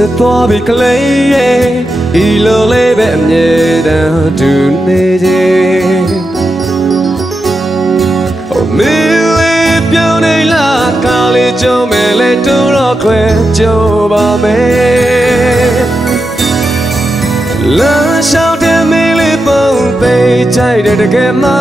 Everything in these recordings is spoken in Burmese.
စ်သွားပြီကလေးရဲ့ဤလိုလေးပဲအမြဲတမ်းတူနေခြင်းအမေလေးပြောင်းနေလားကားလေးကြုံမဲ့လေတူတော့ခွဲကြုံပါမယ်လာရှောက်တဲ့မင်းလေးပုံသေးကြိုက်တဲ့တကယ်မှ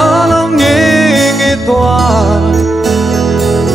အလုံးငယ်ငယ်သွား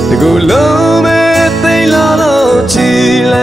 ဒီကိုလုံးမဲ့သိလာတော့ချီ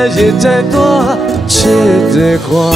လဲရတဲ့သွားချစ်တဲ့ခွာ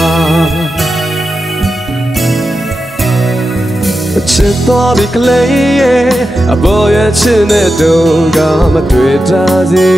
ချစ်တော်ဒီကလေးရဲ့အပေါ်ရချစ်တဲ့တုံးကမတွေ့တာစေ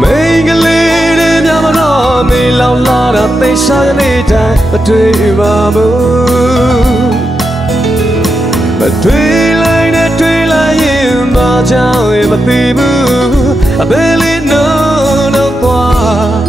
မိန်းကလေးတွေများမတော့မေးလောင်လာတာသိရှာရနေတိုင်းမတွေ့ပါဘူးမတွေ့လိုက်နဲ့ အဘယ်လေးနော်တော့သွား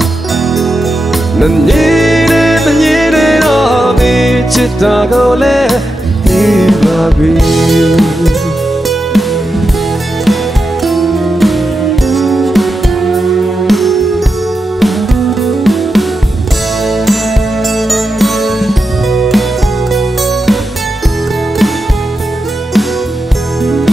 နညင်းနေမညင်းနေတော့ဒီချစ်တာကိုလည်းဒီပါပြီ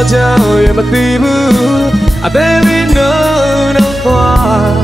ရင်မကြောက်ရင်မသိဘူးအသေးလေးနော်တော့သွား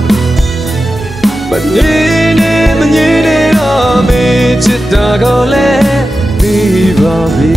မငြင်းနေမငြင်းနေတော့မေးချစ်တာကိုလည်းပြီးပါပြီ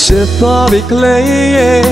ချစ်သွားပြီကလေးရဲ့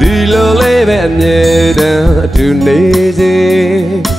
ဒီလိုလေးပဲအမြဲတမ်းအတူနေစေ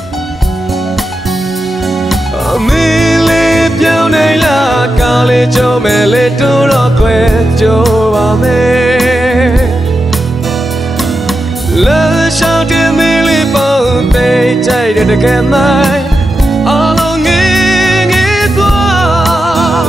ကားလေးကြုံမဲ့လေတူတော့ခွဲကြိုးပါမယ်လာရှောင်းတဲ့မင်းလေးပုံသေးကြိုက်တဲ့တကယ်မိုင်းအလုံးငယ်ငယ်သွား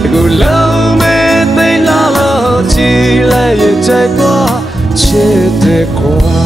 ဒီကိုလုံးမဲ့သိလာလို့ချီလိုက်ရဲ့ကြိုက်သွားချစ်တဲ့ကွာ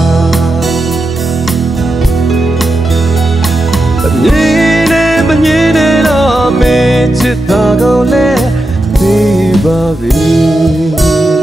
အမြင်နဲ့မမြင်နဲ့တော့မင်း ချစ်တာကိုလည်းသိပါပြီ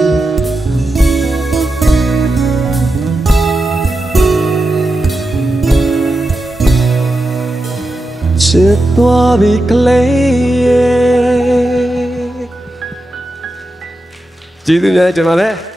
ချစ်သွားပြီကလေးရဲ့ကျေးဇူးများတင်ပါတယ်